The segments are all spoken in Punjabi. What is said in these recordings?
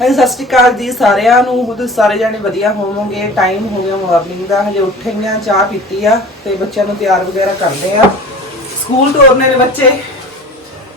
ਹਾਂਜੀ, ਸਤਿ ਸ਼੍ਰੀ ਅਕਾਲ ਜੀ ਸਾਰਿਆਂ ਨੂੰ। ਉਹ ਸਾਰੇ ਜਾਣੇ ਵਧੀਆ ਹੋਵੋਗੇ ਟਾਈਮ ਹੋ ਗਿਆ ਮਾਰਨਿੰਗ ਦਾ। ਹਜੇ ਉੱਠੇ ਹੀ ਆ, ਚਾਹ ਪੀਤੀ ਆ ਤੇ ਬੱਚਿਆਂ ਨੂੰ ਤਿਆਰ ਵਗੈਰਾ ਕਰਦੇ ਆ। ਸਕੂਲ ਤੋਰਨੇ ਨੇ ਬੱਚੇ।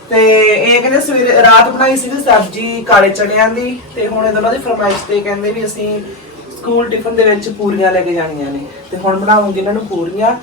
ਤੇ ਇਹ ਕਹਿੰਦੇ ਸਵੇਰੇ ਰਾਤ ਬਣਾਈ ਸੀ ਸਬਜ਼ੀ ਕਾਲੇ ਚਣਿਆਂ ਦੀ ਤੇ ਹੁਣ ਇਹਨਾਂ ਦੀ ਫਰਮਾਇਸ਼ ਤੇ ਕਹਿੰਦੇ ਵੀ ਅਸੀਂ ਸਕੂਲ ਟਿਫਨ ਦੇ ਵਿੱਚ ਪੂਰੀਆਂ ਲੈ ਕੇ ਜਾਣੀਆਂ ਨੇ। ਤੇ ਹੁਣ ਬਣਾਉਂਗੀ ਇਹਨਾਂ ਨੂੰ ਪੂਰੀਆਂ।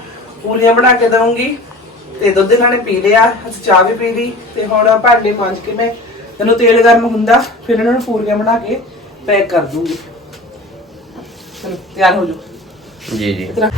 ਪੂਰੀਆਂ ਬਣਾ ਕੇ ਦਵਾਂਗੀ ਤੇ ਦੁੱਧ ਇਹਨਾਂ ਨੇ ਪੀ ਲਿਆ, ਅਸੀਂ ਚਾਹ ਵੀ ਪੀ ਲਈ ਤੇ ਹੁਣ ਭਾਂਡੇ ਮਾਂਜ ਕੇ ਮੈਂ ਜਦੋਂ ਤੇਲ ਗਰਮ ਹੁੰਦਾ ਫਿਰ ਇਹਨਾਂ ਨੂੰ ਪੂਰੀਆਂ ਬਣਾ ਕੇ ਪੈਕ ਕਰ ਦੂੰਗੀ। ਚਲੋ ਤਿਆਰ ਹੋ ਜਾਓ। ਜੀ ਜੀ। ਇਤਨਾ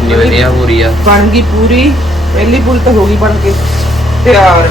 ਇੰਨੀ ਵਧੀਆ ਹੋ ਰਹੀ ਆ। ਬਣ ਗਈ ਪੂਰੀ ਪਹਿਲੀ ਪੂਰੀ ਤਾਂ ਹੋ ਗਈ ਬਣ ਕੇ। ਤਿਆਰ।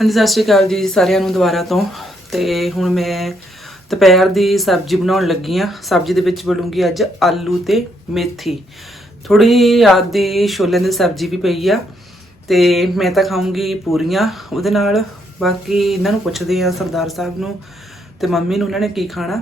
ਹਾਂਜੀ ਸਤਿ ਸ਼੍ਰੀ ਅਕਾਲ ਜੀ ਸਾਰਿਆਂ ਨੂੰ ਦੁਬਾਰਾ ਤੋਂ। ਤੇ ਹੁਣ ਮੈਂ ਦੁਪਹਿਰ ਦੀ ਸਬਜ਼ੀ ਬਣਾਉਣ ਲੱਗੀ ਆ। ਸਬਜ਼ੀ ਦੇ ਵਿੱਚ ਬਣੂਗੀ ਅੱਜ ਆਲੂ ਤੇ ਮੇਥੀ। ਥੋੜੀ ਰਾਤ ਦੀ ਛੋਲਿਆਂ ਦੀ ਸਬਜ਼ੀ ਵੀ ਪਈ ਆ ਤੇ ਮੈਂ ਤਾਂ ਖਾਊਂਗੀ ਪੂਰੀਆਂ ਉਹਦੇ ਨਾਲ। ਬਾਕੀ ਇਹਨਾਂ ਨੂੰ ਪੁੱਛਦੇ ਆ ਸਰਦਾਰ ਸਾਹਿਬ ਨੂੰ ਤੇ ਮੰਮੀ ਨੂੰ ਉਹਨਾਂ ਨੇ ਕੀ ਖਾਣਾ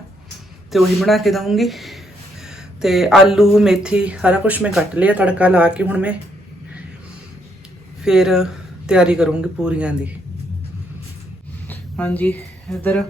ਤੇ ਉਹੀ ਬਣਾ ਕੇ ਦਵਾਂਗੀ ਤੇ ਆਲੂ, ਮੇਥੀ, ਸਾਰਾ ਕੁਝ ਮੈਂ ਕੱਟ ਲਿਆ, ਤੜਕਾ ਲਾ ਕੇ ਹੁਣ ਮੈਂ ਫਿਰ ਤਿਆਰੀ ਕਰੂੰਗੀ ਪੂਰੀਆਂ ਦੀ। ਹਾਂਜੀ, ਇਧਰ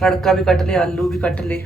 ਤੜਕਾ ਵੀ ਕੱਟ ਲਿਆ, ਆਲੂ ਵੀ ਕੱਟ ਲਏ।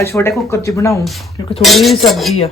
ਅੱਜ ਛੋਟੇ ਕੁੱਕਰ 'ਚ ਬਣਾਉਂ ਕਿਉਂਕਿ ਥੋੜੀ ਜਿਹੀ ਸਬਜ਼ੀ ਆ।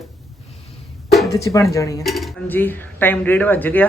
ਇਹਦੇ 'ਚ ਬਣ ਜਾਣੀ ਆ। ਹਾਂਜੀ ਟਾਈਮ 1:30 ਵੱਜ ਗਿਆ।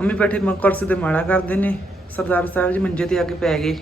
ਮੰਮੀ ਬੈਠੇ ਮ- ਕੁਰਸੀ ਤੇ ਮਾਲਾ ਕਰਦੇ ਨੇ। ਸਰਦਾਰ ਸਾਹਿਬ ਜੀ ਮੰਜੇ ਤੇ ਆ ਕੇ ਪੈ ਗਏ।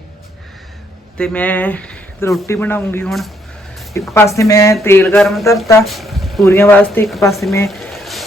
ਤੇ ਮੈਂ ਰੋਟੀ ਬਣਾਉਂਗੀ ਹੁਣ। ਇੱਕ ਪਾਸੇ ਮੈਂ ਤੇਲ ਗਰਮ ਧਰਤਾ ਪੂਰੀਆਂ ਵਾਸਤੇ, ਇੱਕ ਪਾਸੇ ਮੈਂ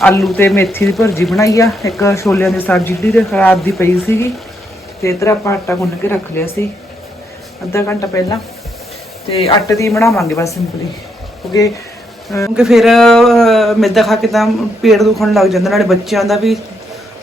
ਆਲੂ ਤੇ ਮੇਥੀ ਦੀ ਭੁਰਜੀ ਬਣਾਈ ਆ। ਇੱਕ ਛੋਲਿਆਂ ਦੀ ਸਬਜ਼ੀ ਜਿਹੜੀ ਰਾਤ ਦੀ ਪਈ ਸੀਗੀ। ਤੇ ਇਧਰ ਆਪਾਂ ਆਟਾ ਗੁੰਨ ਕੇ ਰੱਖ ਲਿਆ ਸੀ। ਅੱਧਾ ਘੰਟਾ ਪਹਿਲਾਂ। ਤੇ ਆਟੇ ਦੀ ਬਣਾਵਾਂਗੇ ਬਸ ਸਿੰਪਲੀ। ਕਿਉਂਕਿ ਕਿਉਂਕਿ ਫਿਰ ਅਹ, ਮੈਦਾ ਖਾ ਕੇ ਤਾਂ ਪੇਟ ਦੁਖਣ ਲੱਗ ਜਾਂਦਾ ਨਾਲੇ ਬੱਚਿਆਂ ਦਾ ਵੀ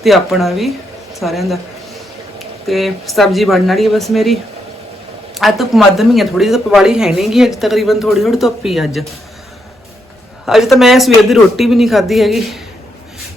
ਤੇ ਆਪਣਾ ਵੀ ਸਾਰਿਆਂ ਦਾ। ਤੇ ਸਬਜ਼ੀ ਬਣਨ ਵਾਲੀ ਹੈ ਬਸ ਮੇਰੀ। ਅੱਜ ਧੁੱਪ ਮੱਧਮ ਹੀ ਹੈ ਥੋੜੀ ਜਿਹੀ ਧੁੱਪ ਵਾਲੀ ਹੈ ਨਹੀਂਗੀ ਅੱਜ ਤਕਰੀਬਨ ਥੋੜੀ ਥੋੜੀ ਧੁੱਪ ਹੀ ਅੱਜ। ਅੱਜ ਤਾਂ ਮੈਂ ਸਵੇਰ ਦੀ ਰੋਟੀ ਵੀ ਨਹੀਂ ਖਾਧੀ ਹੈਗੀ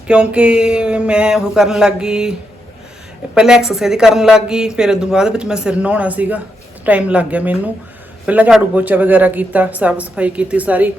ਕਿਉਂਕਿ ਮੈਂ ਉਹ ਕਰਨ ਲੱਗੀ ਪਹਿਲਾਂ ਐਕਸਰਸਾਈਜ਼ ਕਰਨ ਲੱਗੀ ਫਿਰ ਉਦੋਂ ਬਾਅਦ ਵਿੱਚ ਮੈਂ ਸਿਰ ਨਹਾਉਣਾ ਸੀਗਾ ਟਾਈਮ ਲੱਗ ਗਿਆ ਮੈਨੂੰ। ਪਹਿਲਾਂ ਝਾੜੂ ਪੋਚਾ ਵਗੈਰਾ ਕੀਤਾ ਸਾਫ਼ ਸਫ਼ਾਈ ਕੀਤੀ ਸਾਰੀ।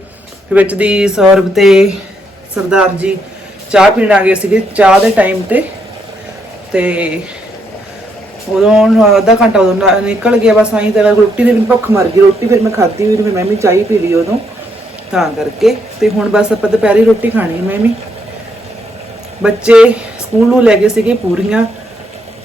ਵਿੱਚ ਦੀ ਸੌਰਵ ਤੇ ਸਰਦਾਰ ਜੀ ਚਾਹ ਪੀਣ ਆ ਗਏ ਸੀਗੇ, ਚਾਹ ਦੇ ਟਾਈਮ ਤੇ। ਤੇ ਉਦੋਂ ਅੱਧਾ ਘੰਟਾ ਉਦੋਂ ਨਿਕਲ ਗਿਆ, ਬਸ ਆਈ ਤਾਂ ਰੋਟੀ ਦੇ ਵੀ ਭੁੱਖ ਮਰ ਗਈ। ਰੋਟੀ ਫਿਰ ਮੈਂ ਖਾਧੀ ਵੀ ਮੈਂ ਵੀ ਚਾਹ ਹੀ ਪੀ ਲਈ ਉਦੋਂ, ਤਾਂ ਕਰਕੇ। ਤੇ ਹੁਣ ਬਸ ਆਪਾਂ ਦੁਪਹਿਰੀ ਰੋਟੀ ਖਾਣੀ ਹੈ ਮੈਂ ਵੀ। ਬੱਚੇ ਸਕੂਲ ਨੂੰ ਲੈ ਗਏ ਸੀਗੇ ਪੂਰੀਆਂ,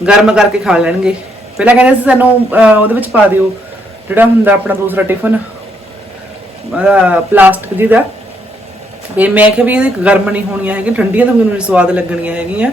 ਗਰਮ ਕਰਕੇ ਖਾ ਲੈਣਗੇ। ਪਹਿਲਾਂ ਕਹਿੰਦੇ ਸੀ ਸਾਨੂੰ ਉਹਦੇ ਵਿੱਚ ਪਾ ਦਿਓ। ਜਿਹੜਾ ਹੁੰਦਾ ਆਪਣਾ ਦੂਸਰਾ ਟਿਫਨ ਪਲਾਸਟਿਕ ਜੀ ਦਾ। ਵੀ ਮੈਂ ਕਿਹਾ ਵੀ ਇਹ ਗਰਮ ਨਹੀਂ ਹੋਣੀਆਂ ਹੈਗੀਆਂ, ਠੰਡੀਆਂ ਤਾਂ ਮੈਨੂੰ ਨੀ ਸਵਾਦ ਲੱਗਣੀਆਂ ਹੈਗੀਆਂ।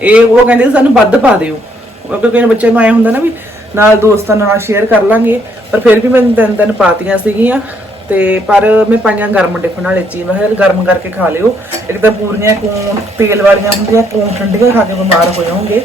ਇਹ ਉਹ ਕਹਿੰਦੇ ਸਾਨੂੰ ਵੱਧ ਪਾ ਦਿਓ। ਉਹ ਕਿਉਂਕਿ ਬੱਚਿਆਂ ਨੂੰ ਆਇਆ ਹੁੰਦਾ ਨਾ ਵੀ ਨਾਲ ਦੋਸਤਾਂ ਨਾਲ ਸ਼ੇਅਰ ਕਰ ਲਾਂਗੇ। ਪਰ ਫਿਰ ਵੀ ਮੈਂ ਤਿੰਨ ਤਿੰਨ ਪਾਤੀਆਂ ਸੀਗੀਆਂ ਤੇ ਪਰ ਮੈਂ ਪਾਈਆਂ ਗਰਮ ਟਿਫਨ ਵਾਲੇ ਚੀ ਮੈਂ ਕਿਹਾ ਗਰਮ ਕਰਕੇ ਖਾ ਲਿਓ। ਇੱਕ ਤਾਂ ਪੂਰੀਆਂ ਕੂਣ ਤੇਲ ਵਾਲੀਆਂ ਹੁੰਦੀਆਂ ਕੂਣ ਠੰਡੀਆਂ ਖਾ ਕੇ ਬਿਮਾਰ ਹੋ ਜਾਓਗੇ।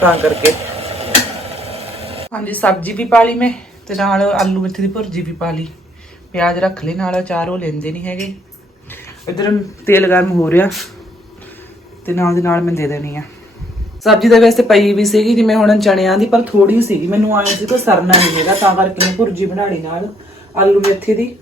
ਤਾਂ ਕਰਕੇ। ਹਾਂਜੀ, ਸਬਜ਼ੀ ਵੀ ਪਾ ਲਈ ਮੈਂ ਤੇ ਨਾਲ ਆਲੂ ਮੇਥੀ ਦੀ ਭੁਰਜੀ ਵੀ ਪਾ ਲਈ। ਪਿਆਜ਼ ਰੱਖ ਲਈ ਨਾਲ ਅਚਾਰ ਉਹ ਲੈਂਦੇ ਨਹੀਂ ਹੈਗੇ। ਇਧਰ ਤੇਲ ਗਰਮ ਹੋ ਰਿਹਾ ਤੇ ਨਾਲ ਦੀ ਨਾਲ ਮੈਂ ਦੇ ਦੇਣੀ ਆ। ਸਬਜ਼ੀ ਦੇ ਵੈਸੇ ਪਈ ਵੀ ਸੀਗੀ ਜਿਵੇਂ ਹੁਣ ਚਣਿਆਂ ਦੀ, ਪਰ ਥੋੜੀ ਸੀਗੀ। ਮੈਨੂੰ ਆਇਆ ਸੀ ਕਿ ਸਰਨਾ ਨਹੀਂ ਹੈਗਾ, ਤਾਂ ਕਰਕੇ ਮੈਂ ਭੁਰਜੀ ਬਣਾ ਨਾਲ ਆਲੂ ਮੇਥੀ ਦੀ।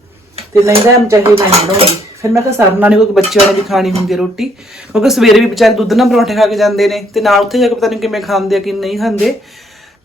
ਤੇ ਨਹੀਂ ਤਾਂ ਚਾਹੇ ਮੈਂ ਬਣਾਉਂਗੀ ਫਿਰ ਮੈਂ ਕਿਹਾ ਸਰਨਾ ਨਹੀਂ, ਕਿਉਂਕਿ ਬੱਚਿਆਂ ਨੇ ਵੀ ਖਾਣੀ ਹੁੰਦੀ ਹੈ ਰੋਟੀ। ਕਿਉਂਕਿ ਸਵੇਰੇ ਵੀ ਵਿਚਾਰੇ ਦੁੱਧ ਨਾਲ ਪਰੌਂਠੇ ਖਾ ਕੇ ਜਾਂਦੇ ਨੇ। ਤੇ ਨਾਲ ਉੱਥੇ ਜਾ ਕੇ ਪਤਾ ਨਹੀਂ ਕਿਵੇਂ ਖਾਂਦੇ ਆ ਕਿ ਨਹੀਂ ਖਾਂਦੇ।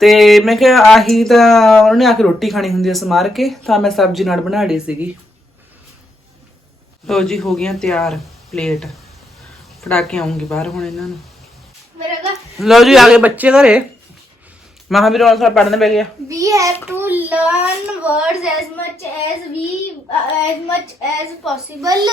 ਤੇ ਮੈਂ ਕਿਹਾ ਆਹੀ ਤਾਂ ਉਹਨਾਂ ਨੇ ਆ ਕੇ ਰੋਟੀ ਖਾਣੀ ਹੁੰਦੀ ਐ ਸਮਾਰ ਕੇ ਤਾਂ ਮੈਂ ਸਬਜ਼ੀ ਨਾਲ ਬਣਾ ਲਈ ਸੀਗੀ। ਲੋ ਜੀ ਹੋ ਗਈਆਂ ਤਿਆਰ ਪਲੇਟ। ਫੜਾ ਕੇ ਆਉਂਗੀ ਬਾਹਰ ਹੁਣ ਇਹਨਾਂ ਨੂੰ। ਲੋ ਜੀ ਆ ਗਏ ਬੱਚੇ ਘਰੇ। ਮਹਾਵੀਰ ਉਹਨਾਂ ਸਾਹਿਬ ਪੜਨ ਬੈ ਗਿਆ। We have to learn words as much as we as much as possible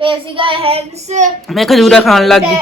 ਬੇਸਿਕਾ ਹੈਂਸ ਮੈਂ ਖਜੂਰਾ ਖਾਣ ਲੱਗ ਗਈ।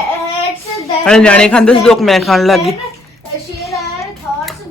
ਹਲੇ ਨਿਆਣੇ ਖਾਂਦੇ ਸੀ ਦੋ ਮੈਂ ਖਾਣ ਲੱਗ ਗਈ।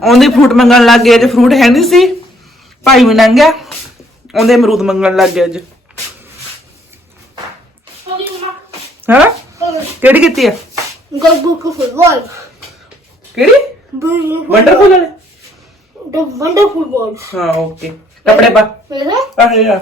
ਆਉਂਦੇ ਫਰੂਟ ਮੰਗਣ ਲੱਗ ਗਏ ਅੱਜ ਫਰੂਟ ਹੈ ਨਹੀਂ ਸੀ। ਭਾਈ ਵੀ ਲੰਘਿਆ ਆਉਂਦੇ ਅਮਰੂਦ ਮੰਗਣ ਲੱਗ ਗਏ ਅੱਜ। ਹੋ? ਕਿਹੜੀ ਕੀਤੀ ਆ? book football ਕਿਹੜੀ? ਵੰਡਰਫੁਲ ਵਾਲੇ। the wonderful ਹਾਂ ਓਕੇ ਕੱਪੜੇ ਪਾ। ਮੇਰਾ ਆਹੇ ਆ।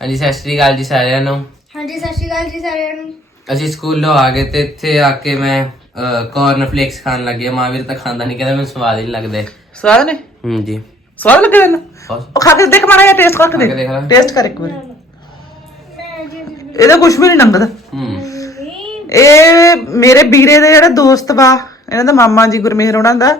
ਹਾਂਜੀ ਸਤਿ ਸ਼੍ਰੀ ਅਕਾਲ ਜੀ ਸਾਰਿਆਂ ਨੂੰ। ਹਾਂਜੀ ਸਤਿ ਸ਼੍ਰੀ ਅਕਾਲ ਜੀ ਸਾਰਿਆਂ ਨੂੰ। ਅਸੀਂ ਸਕੂਲੋਂ ਆ ਗਏ ਤੇ ਇੱਥੇ ਆ ਕੇ ਮੈਂ ਕਾਰਨ ਫਲੇਕਸ ਖਾਣ ਲੱਗ ਗਿਆ ਮਾਵੀਰ ਤਾਂ ਖਾਂਦਾ ਨਹੀਂ ਕਹਿੰਦਾ ਮੈਨੂੰ ਸਵਾਦ ਹੀ ਨਹੀਂ ਲੱਗਦੇ। ਸਵਾਦ ਨੇ? ਹੂੰ ਜੀ। ਸਵਾਦ ਲੱਗੇ ਤੈਨੂੰ? ਉਹ ਖਾ ਕੇ ਦੇਖ ਮਾੜਾ ਜਿਹਾ ਟੇਸਟ ਕਰਕੇ ਦੇਖ। ਲੈ। ਟੇਸਟ ਕਰ ਇੱਕ ਵਾਰੀ। ਇਹਦਾ ਕੁਝ ਵੀ ਨਹੀਂ ਲੰਗਦਾ ਹੂੰ। ਮੇਰੇ ਵੀਰੇ ਦੇ ਜਿਹੜਾ ਦੋਸਤ ਵਾ ਇਹਨਾਂ ਦਾ ਮਾਮਾ ਜੀ ਗੁਰਮੇਹਰ ਉਹਨਾਂ ਦਾ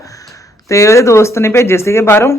ਤੇ ਉਹਦੇ ਦੋਸਤ ਨੇ ਭੇਜੇ ਸੀਗੇ ਬਾਹਰੋਂ।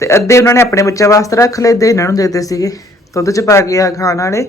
ਤੇ ਅੱਧੇ ਉਹਨਾਂ ਨੇ ਆਪਣੇ ਬੱਚਿਆਂ ਵਾਸਤੇ ਰੱਖ ਲਏ ਅੱਧੇ ਇਹਨਾਂ ਨੂੰ ਦੇਤੇ ਸੀਗੇ। ਦੁੱਧ ਚ ਪਾ ਕੇ ਆ ਖਾਣ ਵਾਲੇ।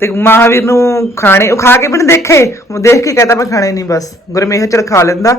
ਤੇ ਮਹਾਵੀਰ ਨੂੰ ਖਾਣੇ ਉਹ ਖਾ ਕੇ ਵੀ ਨਹੀਂ ਦੇਖੇ। ਉਹ ਦੇਖ ਕੇ ਕਹਤਾ ਮੈਂ ਖਾਣੇ ਨਹੀਂ ਬਸ। ਗੁਰਮੇਹਰ ਚਲ ਖਾ ਲੈਂਦਾ।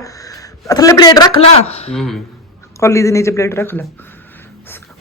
ਥੱਲੇ ਪਲੇਟ ਰੱਖ ਲਾ। ਹੂੰ। ਕੋਲੀ ਦੇ ਨੀਚੇ ਪਲੇਟ ਰੱਖ ਲੈ।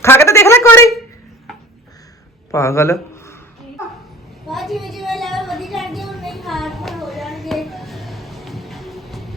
ਖਾ ਕੇ ਤਾਂ ਦੇਖ ਲੈ ਕੋਰੀ ਪਾਗਲ।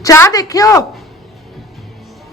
ਚਾਹ ਦੇਖਿਓ।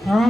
ਹਾਂ।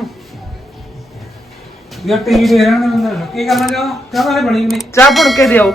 ਯਾਰ ਟੀਵੀ ਦੇ ਰਹਿਣ ਦੇ ਬੰਦਾ ਕੀ ਕਰਨਾ ਚਾਹ? ਚਾਹ ਹਲੇ ਬਣੀ ਨਹੀਂ। ਚਾਹ ਬਣ ਕੇ ਦਿਓ।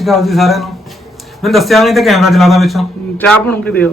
ਅੱਛੀ ਗੱਲ ਜੀ ਸਾਰਿਆਂ ਨੂੰ। ਮੈਨੂੰ ਦੱਸਿਆ ਨਹੀਂ ਤੇ ਕੈਮਰਾ ਚਲਾਦਾ ਵਿੱਚੋਂ ਚਾਹ ਬਣ ਕੇ ਦਿਓ।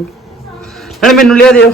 ਨਾਲੇ ਮੈਨੂੰ ਲਿਆ ਦਿਓ।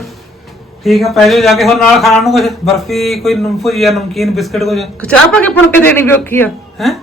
ਠੀਕ ਆ ਪੈ ਜਾਓ ਜਾ ਕੇ ਹੋਰ ਨਾਲ ਖਾਣ ਨੂੰ ਕੁਝ ਬਰਫੀ ਕੋਈ ਨਮਕੀਨ ਜਾਂ ਨਮਕੀਨ ਬਿਸਕਟ ਕੁਝ ਚਾਹ ਪਾ ਕੇ ਬਣ ਕੇ ਦੇਣੀ ਵੀ ਔਖੀ ਆ। ਹੈ?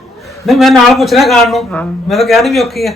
ਨਹੀਂ ਮੈਂ ਨਾਲ ਪੁੱਛ ਰਿਹਾ ਖਾਣ ਨੂੰ। ਹਾਂ। ਮੈਂ ਤਾਂ ਕਿਹਾ ਨਹੀਂ ਵੀ ਔਖੀ ਆ।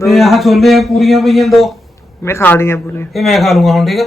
ਤੇ ਆਹ ਛੋਲੇ ਪੂਰੀਆਂ ਪਈਆਂ ਦੋ। ਮੈਂ ਖਾ ਲਈਆਂ ਪੂਰੀਆਂ। ਇਹ ਮੈਂ ਖਾ ਲੂੰਗਾ ਹੁਣ ਠੀਕ ਆ?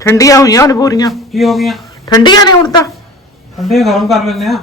ਠੰਡੀਆਂ ਹੋਈਆਂ ਹੁਣ ਪੂਰੀਆਂ। ਕੀ ਹੋ ਗਈਆਂ? ਠੰਡੀਆਂ ਨੇ ਹੁਣ ਤਾਂ। ਠੰਡੇ ਗਰਮ ਕਰ ਲੈਂਦੇ ਆ।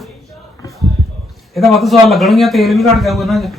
ਇਹ ਤਾਂ ਵੱਧ ਸਵਾਦ ਲੱਗਣਗੀਆਂ ਤੇਲ ਵੀ ਘੱਟ ਜਾਊਗਾ ਇਹਨਾਂ 'ਚ।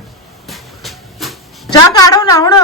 ਚਾਹ ਕਾੜੋ ਨਾ ਹੁਣ।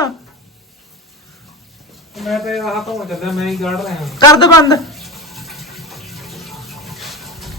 ਮੈਂ ਤੇ ਆਹ ਤੋਂ ਚੱਲਿਆ ਮੈਂ ਹੀ ਗੜ ਰਿਹਾ। ਕਰ ਦੋ ਬੰਦ।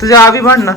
ਤੇਜ਼ਾਬ ਵੀ ਬਣਨਾ।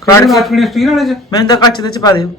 ਕਾੜ ਕੇ ਕੱਟ ਸਟੀਲ ਵਾਲੇ 'ਚ? ਮੈਨੂੰ ਤਾਂ ਕੱਚ ਦੇ ਚ ਪਾ ਦਿਓ।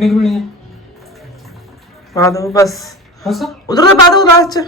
ਕਿੰਨੀ ਕੁ ਪੀਣੀ ਹੈ? ਪਾ ਦਿਓ ਬਸ। ਉਧਰ ਤਾਂ ਪਾ ਲਾਸਟ ਚ।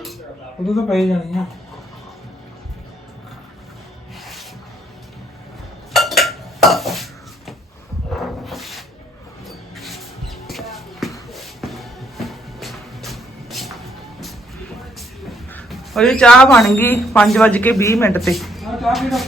ਉਹਦੀ ਚਾਹ ਬਣ ਗਈ 5:20 ਮਿੰਟ ਤੇ। ਚਾਹ ਪੀ ਲਓ।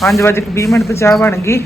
5:20 ਮਿੰਟ ਤੇ ਚਾਹ ਬਣ ਗਈ।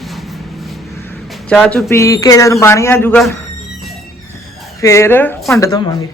ਚਾਹ ਚੁ ਪੀ ਕੇ ਜਦੋਂ ਪਾਣੀ ਆ ਜਾਊਗਾ, ਫਿਰ ਭੰਡ ਧੋਵਾਂਗੇ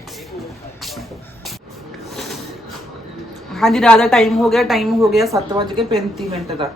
ਹਾਂਜੀ, ਰਾਤ ਦਾ ਟਾਈਮ ਹੋ ਗਿਆ ਟਾਈਮ ਹੋ ਗਿਆ 7:35 ਮਿੰਟ ਦਾ।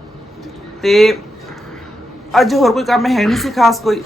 ਤੇ ਅੱਜ ਹੋਰ ਕੋਈ ਕੰਮ ਹੈ ਨਹੀਂ ਸੀ ਖਾਸ, ਕੋਈ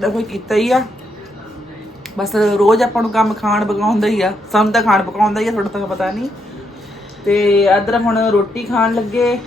ਦਾ ਕੋਈ ਕੀਤਾ ਹੀ ਆ। ਬਸ ਰੋਜ਼ ਆਪਾਂ ਨੂੰ ਕੰਮ ਖਾਣ ਪਕਾਉਂਦਾ ਹੀ ਆ, ਸਾਨੂੰ ਤਾਂ ਖਾਣ ਪਕਾਉਂਦਾ ਹੀ ਆ ਤੁਹਾਡਾ ਤਾਂ ਪਤਾ ਨਹੀਂ ਤੇ ਅਦਰ ਹੁਣ ਰੋਟੀ ਖਾਣ ਲੱਗੇ।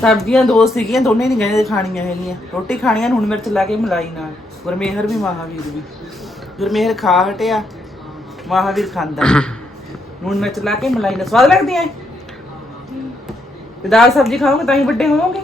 ਸਬਜ਼ੀਆਂ ਦੋ ਸੀਗੀਆਂ ਦੋਨੇ ਨਹੀਂ ਕਹਿੰਦੇ ਖਾਣੀਆਂ ਹੈਗੀਆਂ। ਰੋਟੀ ਖਾਣੀਆਂ ਨੂਣ ਮਿਰਚ ਲਾ ਕੇ ਮਲਾਈ ਨਾਲ। ਗੁਰਮੇਹਰ ਵੀ ਮਹਾਵੀਰ ਵੀ। ਗੁਰਮੇਹਰ ਖਾ ਹਟਿਆ ਮਹਾਵੀਰ ਖਾਂਦਾ। ਨੂਣ ਮਿਰਚ ਲਾ ਕੇ ਮਲਾਈ ਨਾਲ। ਸਵਾਦ ਲੱਗਦੀਆਂ ਐ? ਤੇ ਦਾਲ ਸਬਜ਼ੀ ਖਾਓਗੇ ਤਾਂ ਹੀ ਵੱਡੇ ਹੋਵੋਗੇ?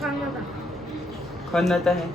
ਖਾਣਾ ਤਾਂ। ਖਾਣਾ ਤਾਂ ਹੈ।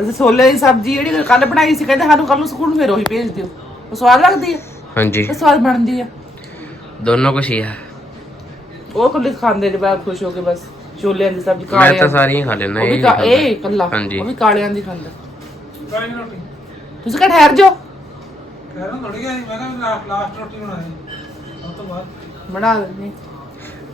ਅਸੀਂ ਛੋਲੇ ਦੀ ਸਬਜ਼ੀ ਜਿਹੜੀ ਕੱਲ ਬਣਾਈ ਸੀ ਕਹਿੰਦੇ ਸਾਨੂੰ ਕੱਲ ਨੂੰ ਸਕੂਲ ਫੇਰ ਉਹੀ ਭੇਜ ਦਿਓ। ਉਹ ਸਵਾਦ ਲੱਗਦੀ ਹੈ ਹਾਂਜੀ। ਇਹ ਸਵਾਦ ਬਣਦੀ ਆ ਦੋਨੋਂ ਕੁਛ ਹੀ ਆ। ਉਹ ਕੱਲੇ ਖਾਂਦੇ ਨੇ ਬਾਅਦ ਖੁਸ਼ ਹੋ ਕੇ ਬਸ ਛੋਲਿਆਂ ਦੀ ਸਬਜ਼ੀ ਮੈਂ ਕਾਲਿਆਂ ਤਾਂ ਦੀ। ਸਾਰੀਆਂ ਖਾ ਲੈਣਾ ਉਹ ਇਹ ਵੀ ਨਹੀਂ ਕਾ- ਖਾਂਦਾ। ਇਹ ਕੱਲਾ ਹਾਂਜੀ। ਉਹ ਵੀ ਕਾਲਿਆਂ ਦੀ ਖਾਂਦਾ। ਕਾਲੀ ਰੋਟੀ? ਤੁਸੀਂ ਕਹ ਠਹਿਰ ਜਾਓ। ਕਹਿ ਰਹਾ ਥੋੜੀ ਗਿਆ ਮੈਂ ਕਿਹਾ ਲਾਸਟ ਰੋਟੀ ਬਣਾਣੀ ਉਸ ਤੋਂ ਬਾਅਦ। ਬਣਾ ਲੈਣੇ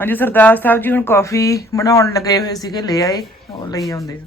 ਹਾਂਜੀ ਸਰਦਾਰ ਸਾਹਿਬ ਜੀ ਹੁਣ ਕਾਫੀ ਬਣਾਉਣ ਲੱਗੇ ਹੋਏ ਸੀਗੇ ਲੈ ਆਏ ਉਹ ਲਈ ਆਉਂਦੇ ਆ।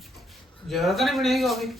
ਜ਼ਿਆਦਾ ਤਾਂ ਨਹੀਂ ਬਣੇਗੀ ਕਾਫੀ?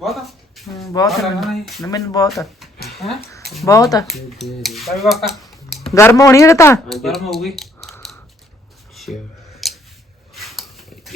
ਬਹੁਤ ਆ? ਹਮ, ਬਹੁਤ ਆ। ਮੈਨੂੰ ਨਹੀਂ। ਨਾ, ਮੈਨੂੰ ਬਹੁਤ ਆ। ਹੈ? ਬਹੁਤ ਆ। ਕਾਫੀ ਵਾਕਾ ਗਰਮ ਹੋਣੀ ਹੈ ਤਾਂ? ਗਰਮ ਹੋਊਗੀ। ਸ਼ੇਅਰ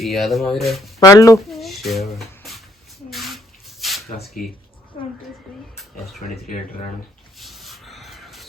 ਯਾਦ ਆ ਮਾਵੀਰ ਪੜ ਲਓ। ਸ਼ੇਅਰ ਕਲਾਸ ਕੀ? S23 ਅਲਟਰਨ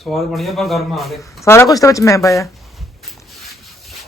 ਸਵਾਦ ਬਣੀਆ ਪਰ ਗਰਮ ਆ ਗਏ ਸਾਰਾ ਕੁਝ ਤਾਂ ਵਿੱਚ ਮੈਂ ਪਾਇਆ।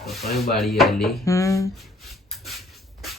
ਉਹ ਬਾੜੀ ਆ ਲਈ ਹੂੰ।